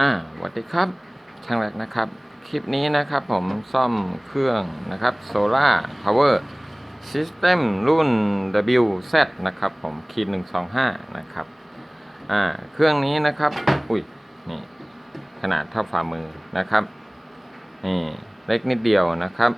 อ่าสวัสดีครับช่างแรกนะครับ คลิปนี้นะครับผมซ่อมเครื่องนะครับ Solar Power System รุ่น WZ นะครับผมขีด125 นะครับอ่าเครื่องนี้นะครับ อุ้ย นี่ ขนาดเท่าฝ่ามือนะครับ นี่ เล็กนิดเดียวนะครับ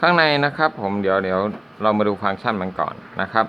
ข้างในนะครับผมเดี๋ยวเดี๋ยวเรามาดูฟังก์ชันมันก่อนนะครับ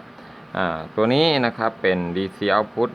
อ่าตัวนี้นะครับเป็น DC output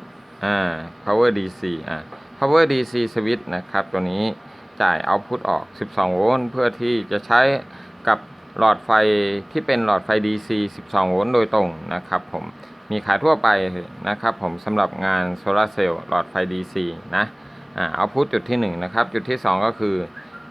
อ่า power DC อ่า power DC switch นะครับ ตัวนี้จ่าย output ออก 12 โวลต์เพื่อที่จะใช้กับหลอดไฟที่เป็นหลอดไฟ DC 12 โวลต์โดยตรงนะครับผมมีขายทั่วไปนะครับผมสำหรับงานโซลาเซลล์หลอดไฟ DC นะอ่า output จุดที่ 1 นะครับ จุดที่ 2 ก็คือ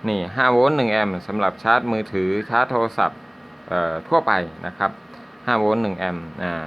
นี่ 5 โวลต์ 1 แอมป์สำหรับชาร์จมือถือชาร์จโทรศัพท์เอ่อทั่วไปนะครับ 5 โวลต์ 1 แอมป์อ่า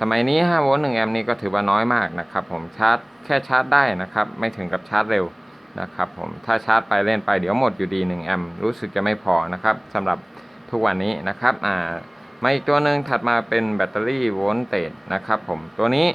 สมัยนี้5โวลต์1แอมป์นี่ก็ถือว่าน้อยมากนะครับผมชาร์จแค่ชาร์จได้นะครับ ไม่ถึงกับชาร์จเร็วนะครับผมถ้าชาร์จไปเล่นไปเดี๋ยวหมดอยู่ดี1แอมป์รู้สึกจะไม่พอนะครับสำหรับทุกวันนี้นะครับอ่ามาอีกตัวหนึ่งถัดมาเป็นแบตเตอรี่โวลต์เตจนะครับผมตัวนี้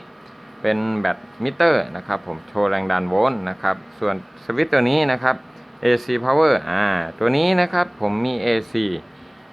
เป็นแบตมิเตอร์นะครับผมโชว์แรงดันโวลต์นะครับส่วนสวิตช์ตัวนี้นะครับ AC power อ่าตัวนี้นะครับผมมี AC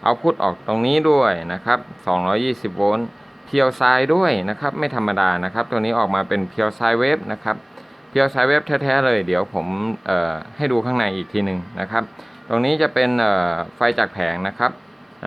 เอาพุทออกตรงนี้ด้วยนะครับ220โวลต์ พียวไซด้วยนะครับไม่ธรรมดานะครับ ตัวนี้ออกมาเป็นเพียวไซเวฟนะครับเพียวไซเวฟแท้ๆเลยเดี๋ยวผมให้ดูข้างในอีกทีหนึ่งนะครับ ตรงนี้จะเป็นไฟจากแผงนะครับ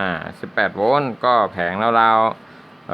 อ่า18 โวลต์ก็แผงราว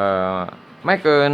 ๆไม่เกิน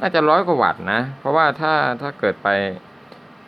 น่าจะร้อยกว่าวัตต์นะ เพราะว่าถ้าถ้าเกิดไป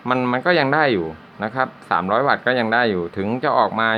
มันมันก็ยังได้อยู่นะครับ300 วัตต์ก็ยังได้อยู่ถึงจะออกมา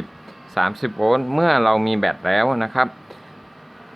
20 30 โวลต์เมื่อเรามีแบตแล้วนะครับ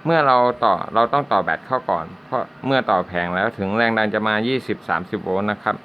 เมื่อเราต่อเราต้องต่อแบตเข้าก่อน เพราะเมื่อต่อแผงแล้วถึงแรงดันจะมา 20 30 โวลต์นะครับ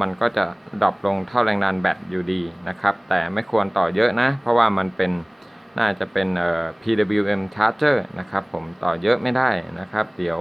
มันก็จะดรอปลงเท่าแรงดันแบตอยู่ดีนะครับ แต่ไม่ควรต่อเยอะนะ เพราะว่ามันเป็นน่าจะเป็นเอ่อ PWM charger นะครับ ผมต่อเยอะไม่ได้นะครับ เดี๋ยว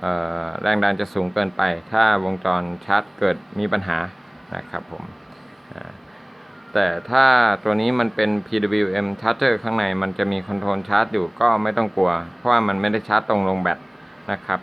เอ่อแรงดันจะสูงเกินไป ถ้าวงจรชาร์จเกิดมีปัญหานะครับผม แต่ถ้าตัวนี้มันเป็น PWM charger ข้างในมันจะมีคอนโทรลชาร์จอยู่ก็ไม่ต้องกลัว เพราะว่ามันไม่ได้ชาร์จตรงลงแบตนะครับ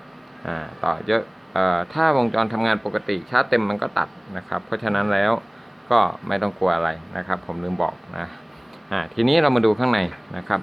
อ่าต่อเยอะเอ่อถ้าวงจรทำงานปกติชาร์จเต็มมันก็ตัดนะครับ เพราะฉะนั้นแล้วก็ไม่ต้องกลัวอะไรนะครับ ผมลืมบอกนะอ่าทีนี้เรามาดูข้างในนะครับ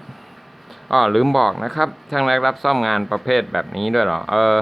อ๋อลืมบอกนะครับช่างแรกรับซ่อมงานประเภทแบบนี้ด้วยเหรอเออ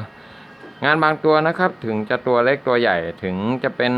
งานบางตัวนะครับถึงจะตัวเล็กตัวใหญ่ถึงจะเป็น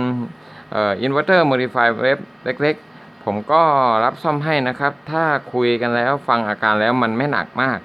อินเวอร์เตอร์โมดิฟายเวฟเล็กๆ ผมก็รับซ่อมให้นะครับ ถ้าคุยกันแล้วฟังอาการแล้วมันไม่หนักมาก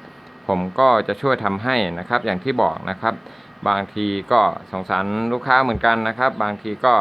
ผมก็จะช่วยทำให้นะครับอย่างที่บอกนะครับ บางทีก็สงสารลูกค้าเหมือนกันนะครับ บางทีก็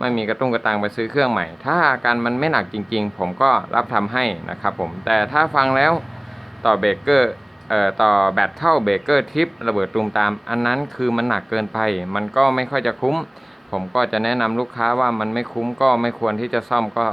ไม่มีกระตุ้งกระตังไปซื้อเครื่องใหม่ ถ้าอาการมันไม่หนักจริง ๆ ผมก็รับทำให้นะครับผมแต่ถ้าฟังแล้วต่อเบรกเกอร์ เอ่อต่อแบตเท่าเบรกเกอร์ทิประเบิดตูมตาม อันนั้นคือมันหนักเกินไป มันก็ไม่ค่อยจะคุ้ม ผมก็จะแนะนำลูกค้าว่ามันไม่คุ้มก็ไม่ควรที่จะซ่อมก็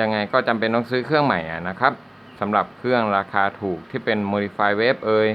ยังไงก็จำเป็นต้องซื้อเครื่องใหม่อะนะครับสำหรับเครื่องราคาถูกที่เป็น Modify Wave เอย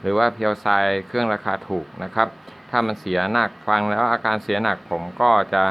หรือว่าเพียวไซเครื่องราคาถูกนะครับ ถ้ามันเสียหนักฟังแล้วอาการเสียหนักผมก็จะ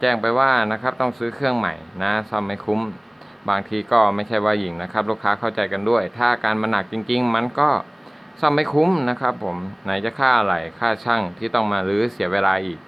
แจ้งไปว่านะครับต้องซื้อเครื่องใหม่นะซ่อมไม่คุ้ม บางทีก็ไม่ใช่ว่าหญิงนะครับ ลูกค้าเข้าใจกันด้วย ถ้าการมันหนักจริง ๆ มันก็ซ่อมไม่คุ้มนะครับ ผมไหนจะค่าอะไหล่ค่าช่างที่ต้องมาหรือเสียเวลาอีก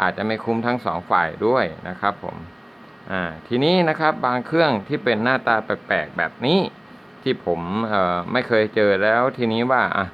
อาจจะไม่คุ้มทั้งสองฝ่ายด้วยนะครับ ผมอ่าทีนี้นะครับบางเครื่องที่เป็นหน้าตาแปลกๆแบบนี้ ที่ผมเอ่อไม่เคยเจอแล้วทีนี้ว่าอะ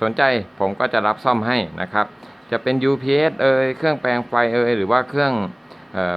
สนใจผมก็จะรับซ่อมให้นะครับ จะเป็น UPS เอยเครื่องแปลงไฟเอยหรือว่าเครื่อง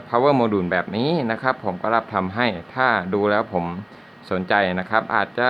power module แบบนี้นะครับ ผมก็รับทำให้ถ้าดูแล้วผมสนใจนะครับ อาจจะ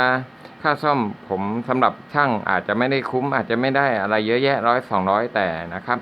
ค่าซ่อมผมสำหรับช่างอาจจะไม่ได้คุ้ม อาจจะไม่ได้อะไรเยอะแยะร้อยสองร้อยแต่นะครับ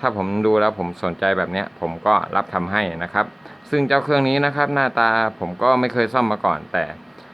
ถ้าผมดูแล้วผมสนใจแบบเนี้ยผมก็รับทำให้นะครับ ซึ่งเจ้าเครื่องนี้นะครับ หน้าตาผมก็ไม่เคยซ่อมมาก่อน แต่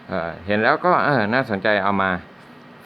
เออเห็นแล้วก็เออน่าสนใจเอามา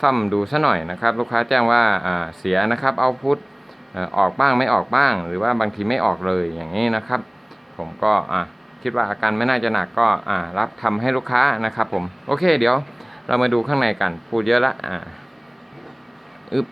ซ่อมดูซะหน่อยนะครับ ลูกค้าแจ้งว่าอ่าเสียนะครับเอาพุท ออกบ้างไม่ออกบ้าง หรือว่าบางทีไม่ออกเลยอย่างนี้นะครับ ผมก็อะคิดว่าอาการไม่น่าจะหนักก็อ่ารับทำให้ลูกค้านะครับ ผมโอเค เดี๋ยวเรามาดูข้างในกันพูดเยอะละอ่าอึบ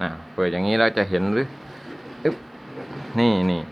อ่าเปิดอย่างนี้เราจะเห็นหรืออึบนี่นี่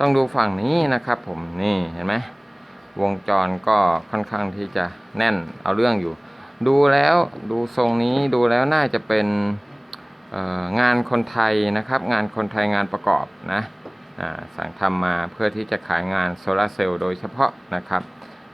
ต้องดูฝั่งนี้นะครับ ผมนี่เห็นไหมวงจรก็ค่อนข้างที่จะแน่นเอาเรื่องอยู่ ดูแล้วดูทรงนี้ดูแล้วน่าจะเป็น งานคนไทยนะครับงานคนไทยงานประกอบนะสั่งทำมาเพื่อที่จะขายงานโซลาร์เซลล์โดยเฉพาะนะครับ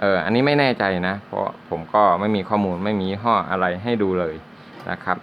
เอออันนี้ไม่แน่ใจนะ เพราะผมก็ไม่มีข้อมูลไม่มียี่ห้ออะไรให้ดูเลยนะครับ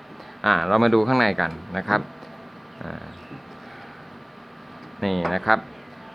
อ่าเรามาดูข้างในกันนะครับนี่นะครับ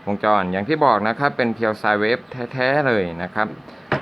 วงจรอย่างที่บอกนะครับเป็นเพียวไซเวฟแท้ๆเลยนะครับ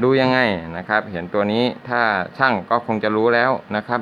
ดูยังไงนะครับ เห็นตัวนี้ถ้าช่างก็คงจะรู้แล้วนะครับ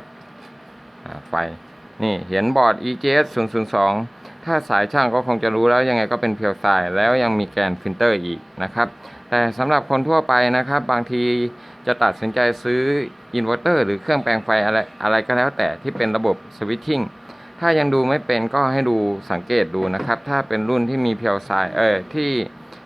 ไฟ นี่เห็นบอร์ด EGS 002 ถ้าสายช่างก็คงจะรู้แล้วยังไงก็เป็นเพียวไซแล้วยังมีแกนฟิลเตอร์อีกนะครับ แต่สำหรับคนทั่วไปนะครับ บางทีจะตัดสินใจซื้ออินเวอร์เตอร์หรือเครื่องแปลงไฟอะไรอะไรก็แล้วแต่ที่เป็นระบบสวิตชิ่งถ้ายังดูไม่เป็นก็ให้ดูสังเกตดูนะครับ ถ้าเป็นรุ่นที่มีเพียวไซเออที่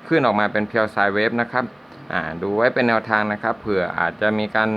ขึ้นออกมาเป็นเพียวไซเวฟนะครับอ่าดูไว้เป็นแนวทางนะครับเผื่ออาจจะมีการ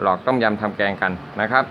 หลอกต้มยำทำแกงกันนะครับ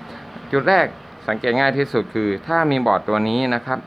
จุดแรก สังเกตง่ายที่สุดคือ ถ้ามีบอร์ดตัวนี้นะครับ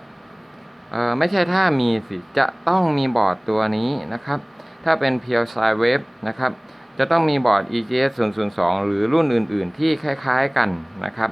เอ่อไม่ใช่ถ้ามีสิจะต้องมีบอร์ดตัวนี้นะครับ ถ้าเป็นเพียวไซเวฟนะครับ จะต้องมีบอร์ด EGS 002 หรือรุ่นอื่น ๆ ที่คล้าย ๆ กันนะครับ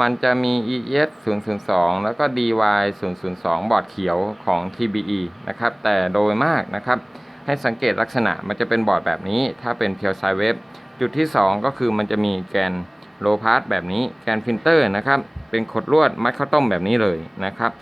มันจะมี ES 002 แล้วก็ DY 002 บอร์ดเขียวของ TBE นะครับ แต่โดยมากนะครับ ให้สังเกตลักษณะมันจะเป็นบอร์ดแบบนี้ ถ้าเป็น Pure s i w a v e จุดที่ 2 ก็คือมันจะมีแกน โลพาสแบบนี้แกนฟิลเตอร์นะครับ เป็นขดลวดมัดข้าวต้มแบบนี้เลยนะครับ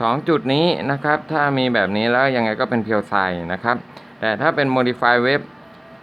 สองจุดนี้นะครับถ้ามีแบบนี้แล้วยังไงก็เป็น Pure s i นะครับ แต่ถ้าเป็น Modify Wave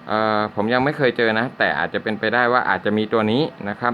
เอ่อผมยังไม่เคยเจอนะ แต่อาจจะเป็นไปได้ว่าอาจจะมีตัวนี้นะครับ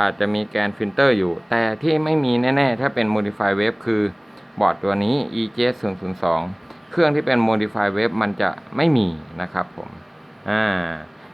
อาจจะมีแกนฟิลเตอร์อยู่ แต่ที่ไม่มีแน่ ๆ ถ้าเป็น Modify Wave คือบอร์ดตัวนี้ EJS 002เครื่องที่เป็น Modify Wave มันจะไม่มีนะครับผมอ่า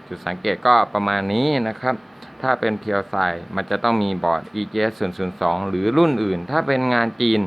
จุดสังเกตก็ประมาณนี้นะครับ ถ้าเป็นเพียวไซมันจะต้องมีบอร์ด EJS 002 หรือรุ่นอื่น ถ้าเป็นงานจีน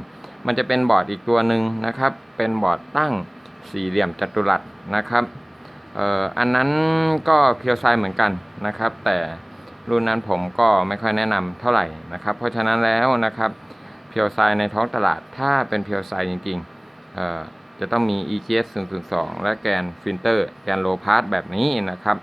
มันจะเป็นบอร์ดอีกตัวหนึ่งนะครับ เป็นบอร์ดตั้งสี่เหลี่ยมจัตุรัสนะครับเอ่ออันนั้นก็เพียวไซเหมือนกันนะครับ แต่รุ่นนั้นผมก็ไม่ค่อยแนะนำเท่าไหร่นะครับ เพราะฉะนั้นแล้วนะครับเพียวไซในท้องตลาดถ้าเป็นเพียวไซจริงๆเอ่อจะต้องมี EGS 002 และแกนฟิลเตอร์แกนโลพาสแบบนี้นะครับ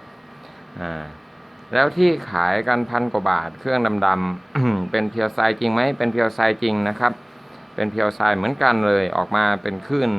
อ่า แล้วที่ขายกันพันกว่าบาทเครื่องดำๆเป็นเพียวไซจริงไหมเป็นเพียวไซจริงนะครับ เป็นเพียวไซเหมือนกันเลยออกมาเป็นคลื่น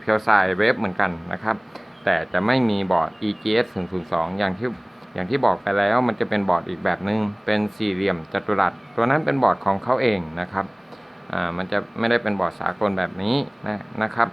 เพียวไซเวฟเหมือนกันนะครับ แต่จะไม่มีบอร์ด EGS 002อย่างที่อย่างที่บอกไปแล้วมันจะเป็นบอร์ดอีกแบบหนึง่งเป็นสี่เหลี่ยมจัตุรัส ตัวนั้นเป็นบอร์ดของเขาเองนะครับอ่ามันจะไม่ได้เป็นบอร์ดสากลแบบนี้นะนะครับ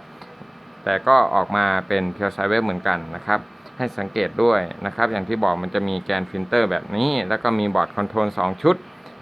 แต่ก็ออกมาเป็นเพียวไซเวฟเหมือนกันนะครับ ให้สังเกตด้วยนะครับ อย่างที่บอกมันจะมีแกนฟิลเตอร์แบบนี้ แล้วก็มีบอร์ดคอนโทรล2 ชุด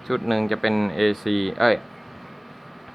ชุดหนึ่งจะเป็น AC เอ้ย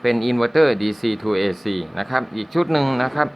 เป็นอินเวอร์เตอร์ DC to AC นะครับ อีกชุดหนึ่งนะครับ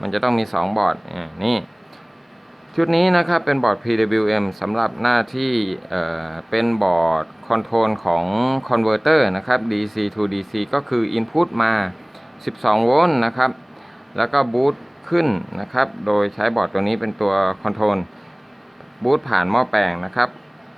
มันจะต้องมี 2 บอร์ดอ่านี่ ชุดนี้นะครับเป็นบอร์ด PWM สำหรับหน้าที่เอ่อเป็นบอร์ดคอนโทรลของคอนเวอร์เตอร์นะครับ DC to DC ก็คือ Input มา 12 โวลต์นะครับ แล้วก็บูต ขึ้นนะครับ โดยใช้บอร์ดตัวนี้เป็นตัวคอนโทรลบูตผ่านหม้อแปลงนะครับ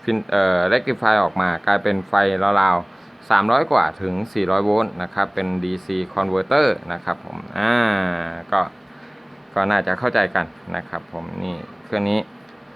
ฟินเอ่อเรกติฟายออกมากลายเป็นไฟราวๆ300 กว่าถึง 400 โวลต์นะครับ เป็น DC converter นะครับผม อ่า ก็ก็น่าจะเข้าใจกันนะครับผม นี่เครื่องนี้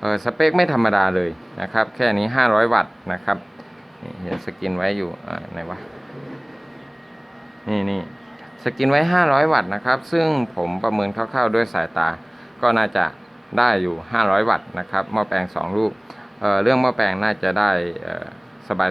เออสเปคไม่ธรรมดาเลยนะครับ แค่นี้ 500 วัตต์นะครับ นี่เห็นสกินไว้อยู่ อ่าไหนวะ นี่นี่ สกินไว้ 500 วัตต์นะครับ ซึ่งผมประเมินคร่าวๆด้วยสายตา ก็น่าจะได้อยู่ 500 วัตต์นะครับหม้อแปลง 2 ลูกเเรื่องหม้อแปลงน่าจะได้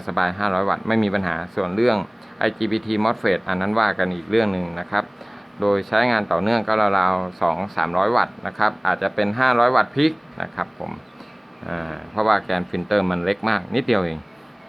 สบายๆ 500 วัตต์ไม่มีปัญหาส่วนเรื่อง IGBT MOSFET อันนั้นว่ากันอีกเรื่องหนึ่งนะครับ โดยใช้งานต่อเนื่องก็ราวๆ2 300 วัตต์นะครับ อาจจะเป็น 500 วัตต์พีคนะครับผมเพราะว่าแกนฟิลเตอร์มันเล็กมากนิดเดียวเอง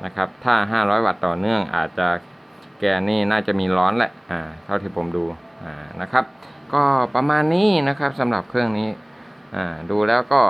นะครับ ถ้า 500 วัตต์ต่อเนื่องอาจจะ แกนนี่น่าจะมีร้อนแหละอ่าเท่าที่ผมดูอ่านะครับ ก็ประมาณนี้นะครับสำหรับเครื่องนี้อ่าดูแล้วก็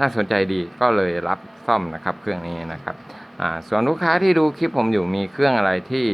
น่าสนใจดีก็เลยรับซ่อมนะครับเครื่องนี้นะครับอ่าส่วนลูกค้าที่ดูคลิปผมอยู่มีเครื่องอะไรที่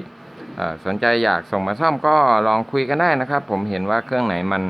เอ่อสนใจอยากส่งมาซ่อมก็ลองคุยกันได้นะครับ ผมเห็นว่าเครื่องไหนมัน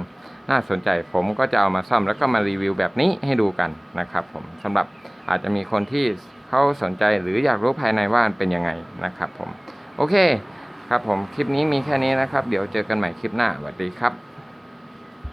น่าสนใจผมก็จะเอามาซ่อมแล้วก็มารีวิวแบบนี้ให้ดูกันนะครับ ผมสำหรับอาจจะมีคนที่เขาสนใจหรืออยากรู้ภายในว่ามันเป็นยังไงนะครับ ผม โอเค ครับผมคลิปนี้มีแค่นี้นะครับ เดี๋ยวเจอกันใหม่คลิปหน้าสวัสดีครับ